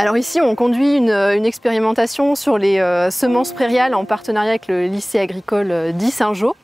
Alors ici, on conduit une, expérimentation sur les euh, semences prairiales en partenariat avec le lycée agricole euh.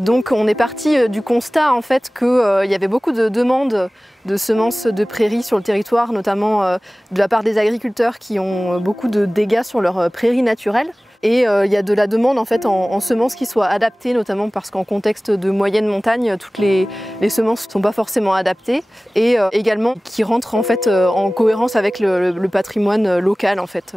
Donc on est parti euh, du constat en fait qu'il y avait beaucoup de demandes de semences de prairies sur le territoire, notamment de la part des agriculteurs qui ont beaucoup de dégâts sur leurs prairies naturelles. Et euh, il y a de la demande en fait en, semences qui soient adaptées, notamment parce qu'en contexte de moyenne montagne, toutes les, semences ne sont pas forcément adaptées, et euh, également qui rentrent en fait euh, en cohérence avec le, patrimoine local en fait.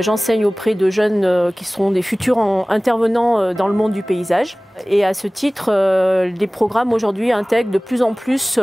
J'enseigne auprès de jeunes qui seront des futurs intervenants dans le monde du paysage. Et à ce titre, les programmes aujourd'hui intègrent de plus en plus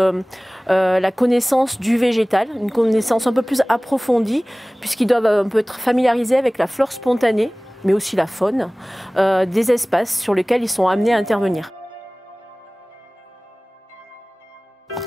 la connaissance du végétal, une connaissance un peu plus approfondie, puisqu'ils doivent un peu être familiarisés avec la flore spontanée, mais aussi la faune, des espaces sur lesquels ils sont amenés à intervenir.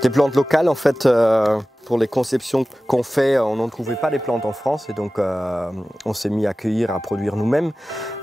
Des plantes locales, en fait, pour les conceptions qu'on fait, on n'en trouvait pas des plantes en France et donc euh, on s'est mis à cueillir, à produire nous-mêmes.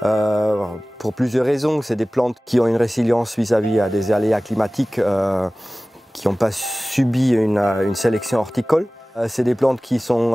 Euh, pour plusieurs raisons, c'est des plantes qui ont une résilience vis-à-vis à des aléas climatiques euh, qui n'ont pas subi une, sélection horticole. C'est des plantes qui sont,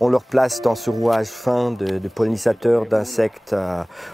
ont leur place dans ce rouage fin de, pollinisateurs, d'insectes,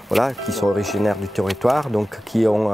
voilà, qui sont originaires du territoire, donc qui ont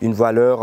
une valeur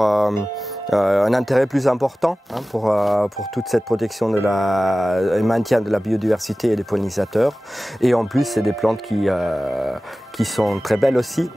un intérêt plus important hein, euh, pour, toute cette protection de la, et maintien de la biodiversité et des pollinisateurs. Et en plus, c'est des plantes qui, euh, qui sont très belles aussi.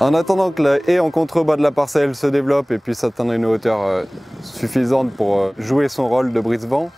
En attendant que la haie en contrebas de la parcelle se développe et puisse atteindre une hauteur suffisante pour jouer son rôle de brise-vent,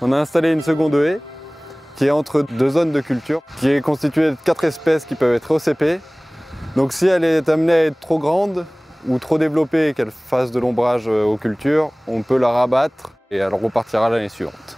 on a installé une seconde haie qui est entre deux zones de culture, qui est constituée de quatre espèces qui peuvent être OCP. Donc si elle est amenée à être trop grande, ou trop développée et qu'elle fasse de l'ombrage euh, aux cultures, on peut la rabattre et elle repartira l'année suivante.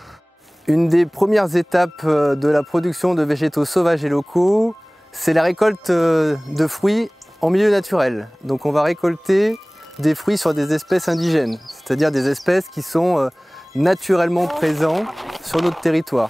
Une des premières étapes euh, de la production de végétaux sauvages et locaux, c'est la récolte euh, de fruits en milieu naturel. Donc on va récolter des fruits sur des espèces indigènes, c'est-à-dire des espèces qui sont naturellement présentes sur notre territoire.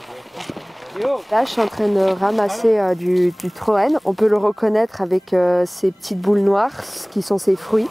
Là, je suis en train de ramasser euh, du, du, troène. On peut le reconnaître avec euh, ces petites boules noires qui sont ses fruits.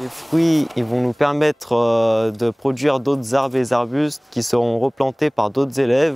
Les fruits ils vont nous permettre euh, de produire d'autres arbres et arbustes qui seront replantés par d'autres élèves.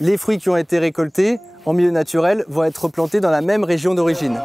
Les fruits qui ont été récoltés en milieu naturel vont être replantés dans la même région d'origine.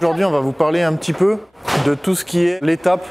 Aujourd'hui, on va vous parler un petit peu de tout ce qui est l'étape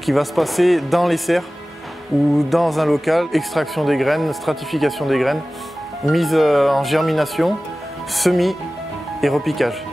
qui va se passer dans les serres ou dans un local, extraction des graines, stratification des graines, mise euh, en germination, semis et repiquage.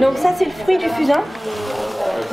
Donc ça c'est le fruit du fusain.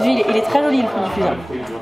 Il est, très joli le fruit du fusain.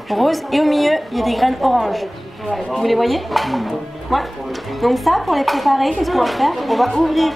Rose et au milieu il y a des graines oranges. Vous les voyez Ouais. Donc ça pour les préparer, qu'est-ce qu'on va faire? On va ouvrir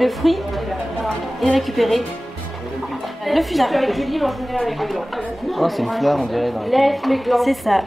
le fruit et récupérer le fusain. Oh, c'est une fleur, on dirait. C'est ça,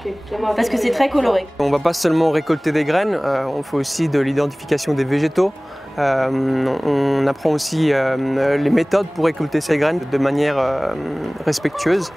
parce que c'est très coloré. On ne va pas seulement récolter des graines, euh, on fait aussi de l'identification des végétaux. Euh, on apprend aussi euh, les méthodes pour récolter ces graines de manière respectueuse.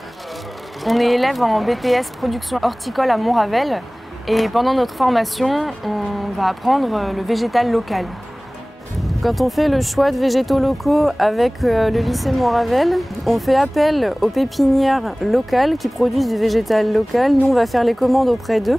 On est élève en BTS production horticole à Montravel et pendant notre formation, on va apprendre le végétal local. Quand on fait le choix de végétaux locaux avec euh, le lycée Montravel, on fait appel aux pépinières locales qui produisent du végétal local. Nous, on va faire les commandes auprès d'eux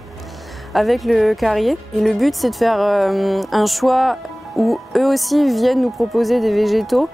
avec le carrier. Et le but, c'est de faire euh, un choix où eux aussi viennent nous proposer des végétaux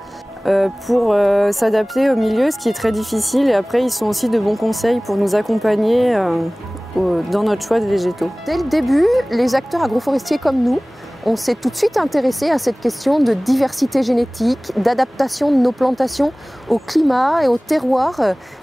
euh, pour s'adapter au milieu, ce qui est très difficile. Et après, ils sont aussi de bons conseils pour nous accompagner dans notre choix de végétaux. Dès le début, les acteurs agroforestiers comme nous on s'est tout de suite intéressé à cette question de diversité génétique, d'adaptation de nos plantations au climat et au terroir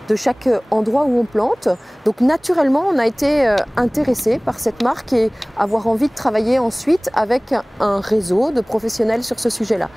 de chaque endroit où on plante. Donc naturellement, on a été euh, intéressé par cette marque et avoir envie de travailler ensuite avec un réseau de professionnels sur ce sujet-là.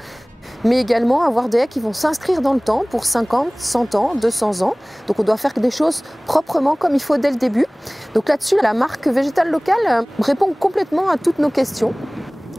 Mais également avoir des haies qui vont s'inscrire dans le temps pour 50, 100 ans, 200 ans. Donc on doit faire des choses proprement comme il faut dès le début. Donc là-dessus, la marque végétale locale euh, répond complètement à toutes nos questions.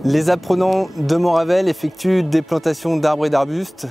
Les apprenants de Montravel effectuent des plantations d'arbres et d'arbustes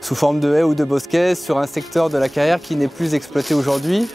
sous forme de haies ou de bosquets sur un secteur de la carrière qui n'est plus exploité aujourd'hui.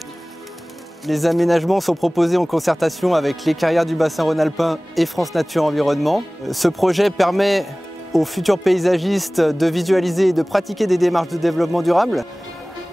Les aménagements sont proposés en concertation avec les carrières du bassin rhône-alpin et France Nature Environnement. Ce projet permet aux futurs paysagistes de visualiser et de pratiquer des démarches de développement durable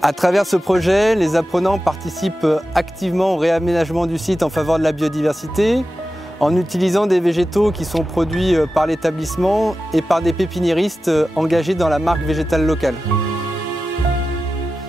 À travers ce projet, les apprenants participent activement au réaménagement du site en faveur de la biodiversité, en utilisant des végétaux qui sont produits par l'établissement et par des pépiniéristes engagés dans la marque végétale locale.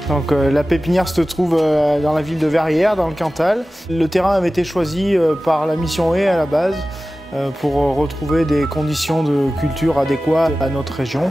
Donc, euh, la pépinière se trouve euh, dans la ville de Verrières, dans le Cantal. Le terrain avait été choisi euh, par la mission E à la base pour retrouver des conditions de culture adéquates à notre région.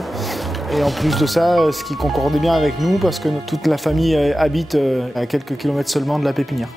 Et en plus de ça, ce qui concordait bien avec nous parce que toute la famille habite à quelques kilomètres seulement de la pépinière.